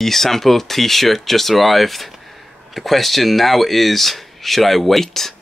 The sample t-shirt just arrived. The question now is, should I wait?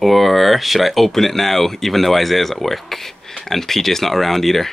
Or should I open it now, even though Isaiah's at work? And PJ's not around either.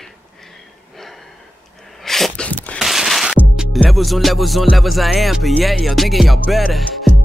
Levels on levels on levels I am, but yeah, y'all thinking y'all better.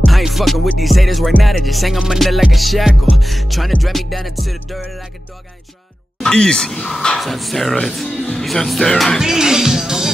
I ain't fucking with these haters right now, they just hang on my neck like a shackle. Trying to drag me down into the dirt like a dog, I ain't trying Easy. He's on steroids. He's on steroids.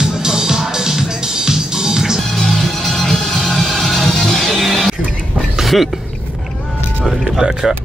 Hit that cut.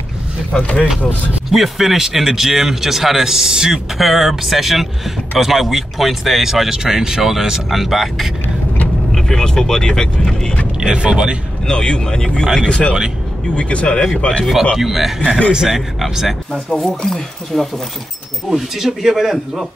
We are finished in the gym, just had a superb session. It was my weak point today, so I just trained shoulders and back. pretty much full body effectively. Yeah, full body. No, you man, you, you I weak as hell. body. You weak as hell. Every part Man, you weak fuck part. you, man. I'm saying, I'm saying. Let's go walk in eh? there. What's my laptop actually? Okay. Oh, the t-shirt be here by then as well.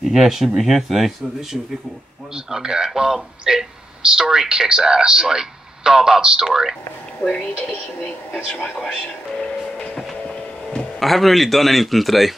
Yeah, should be here today. So this should be cool. Okay. Well, it, story kicks ass. Mm-hmm. Like it's all about story. Where are you taking me? Answer my question. I haven't really done anything today.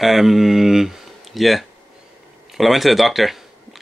Um, yeah. Well, I went to the doctor,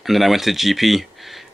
and then I went to the GP,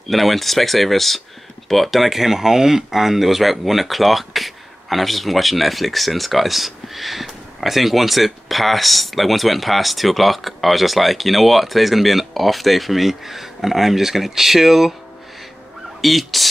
then I went to Specsavers, but then I came home and it was about one o'clock, and I've just been watching Netflix since, guys. I think once it passed, like once it went past two o'clock, I was just like, you know what, today's gonna be an off day for me, and I'm just gonna chill, eat,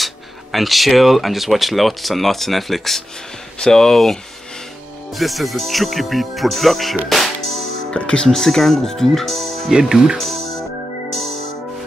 and chill, and just watch lots and lots of Netflix. So This is a Chuki Beat production. Gotta kiss some sick angles, dude. Yeah, dude.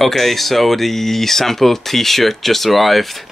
Okay, so the sample t-shirt just arrived.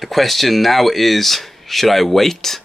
The question now is, should I wait?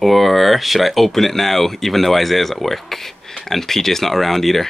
Or should I open it now, even though Isaiah's at work? And PJ's not around either.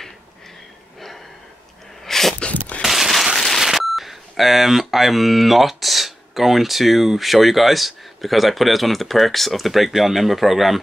Um, I'm not going to show you guys because I put it as one of the perks of the Break Beyond member program.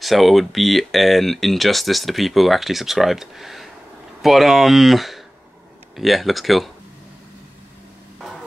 So it would be an injustice to the people who actually subscribed. But um, yeah, looks cool.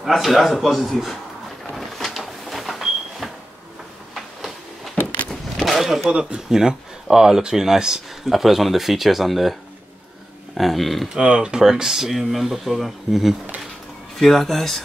That's a that's a positive. That's my product. You know? Oh, it looks really nice. I put it as one of the features on the um Oh, Perks. You member program. Mm-hmm. Feel that, guys?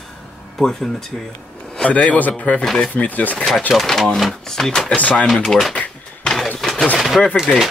Boyfriend material. Today was a perfect day for me to just catch up on Sleep. assignment work. It was a perfect day.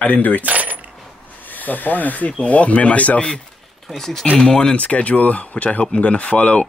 I didn't do it. Got falling asleep and walking. Made myself morning schedule, which I hope I'm gonna follow.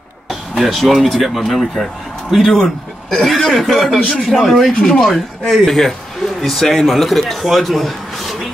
Yeah, she wanted me to get my memory card. What you doing? What you doing, Gordon? Shoot the camera, right? Shoot the camera. Hey. Yeah. He's saying, man, look at the quads, man.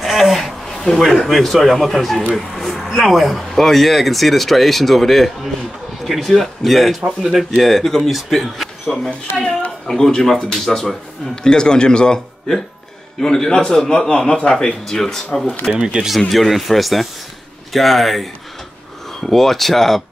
Eh. Wait, wait, sorry, I'm not trying to see you. Wait. Now I am. Oh yeah, I can see the striations over there. Can you see that? The Yeah. popping the neck. Yeah. Look at me spitting. What's up, man? I'm going gym after this, that's why. You guys go in gym as well? Yeah? You want to get Not this? so, not no, not halfway. Idiot. I'll. Okay, let me get you some deodorant first, eh? Guy. Watch up.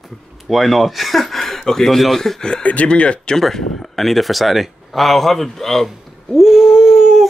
Why not? Okay. Don't you know? Do you bring your jumper? I need it for Saturday. I'll have it. Uh, woo!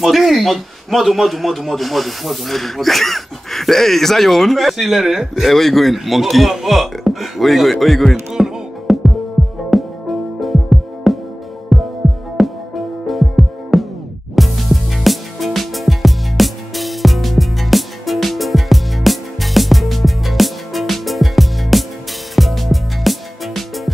Model, model, model, model, model, model, model, model, model. Hey, is that your own? See you later, yeah? Hey, where you going, monkey? What, what? Where you going? Where you going?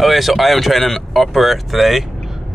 Okay, so I am training upper today.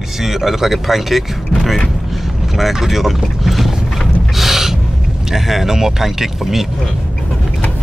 You see, I look like a pancake. My hoodie on. Uh-huh, no more pancake for me.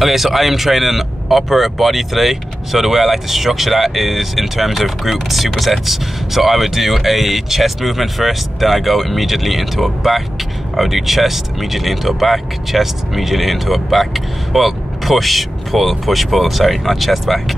Okay, so I am training upper body today. So the way I like to structure that is in terms of grouped supersets. So I would do a chest movement first, then I go immediately into a back. I would do chest immediately into a back, chest immediately into a back. Well, push, pull, push, pull. Sorry, not chest back.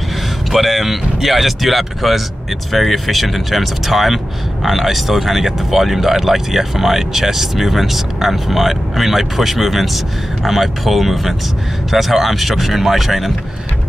But um, yeah, I just do that because it's very efficient in terms of time, and I still kind of get the volume that I'd like to get for my chest movements and for my, I mean, my push movements and my pull movements. So that's how I'm structuring my training.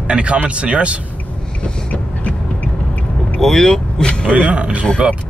Any comments on yours? What we do? What doing? I just woke up.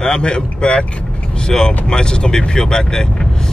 I'm hitting back, so mine's just gonna be pure back day.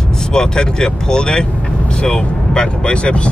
It's well technically a pull day, so back and biceps.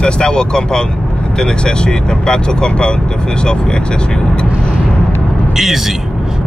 So I start with a compound, then accessory, then back to a compound, then finish off with accessory. Easy.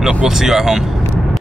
Look, we'll see you at home.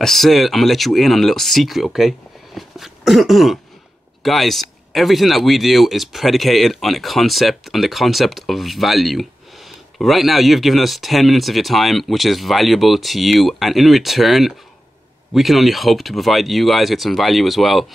I said I'm gonna let you in on a little secret, okay? Guys, everything that we do is predicated on a concept, on the concept of value. Right now, you've given us 10 minutes of your time, which is valuable to you. And in return, we can only hope to provide you guys with some value as well.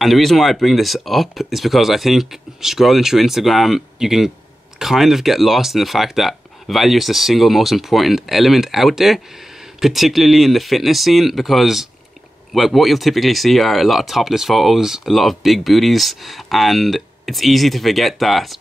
And the reason why I bring this up is because I think scrolling through Instagram, you can kind of get lost in the fact that value is the single most important element out there, particularly in the fitness scene, because what you'll typically see are a lot of topless photos, a lot of big booties, and it's easy to forget that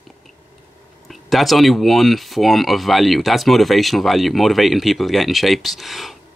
that's only one form of value. That's motivational value, motivating people to get in shapes.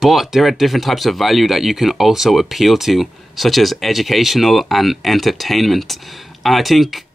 But there are different types of value that you can also appeal to, such as educational and entertainment. And I think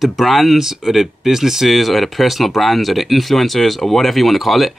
the brands or the businesses or the personal brands or the influencers or whatever you want to call it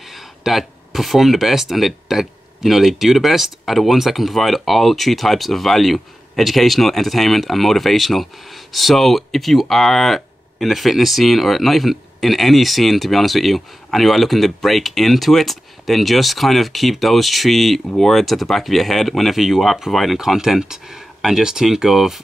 that perform the best and that, that you know they do the best are the ones that can provide all three types of value educational entertainment and motivational so if you are in the fitness scene or not even in any scene to be honest with you and you are looking to break into it then just kind of keep those three words at the back of your head whenever you are providing content and just think of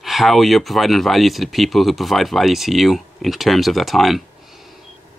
how you're providing value to the people who provide value to you in terms of that time.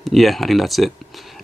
Yeah i think that's it.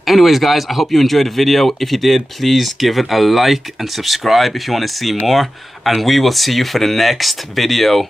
Anyways guys i hope you enjoyed the video. If you did please give it a like and subscribe if you want to see more and we will see you for the next video.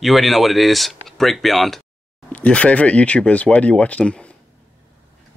You already know what it is. Break beyond. Your favorite youtubers why do you watch them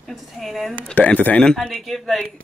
entertaining they're entertaining and they give like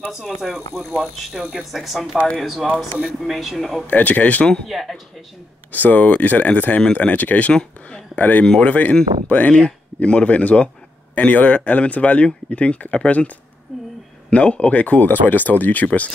lots of ones i would watch they'll give like some value as well some information of educational yeah education so you said entertainment and educational yeah. are they motivating by any yeah. you're motivating as well any other elements of value you think are present? Mm. No? Okay, cool. That's why I just told the YouTubers.